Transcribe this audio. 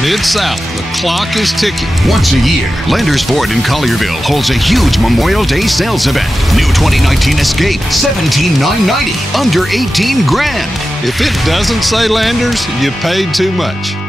Mid South, the clock is ticking. Once a year, Landers Ford in Collierville holds a huge Memorial Day sales event. New 2019 Escape, 17990, under 18 grand. If it doesn't say Landers, you paid too much.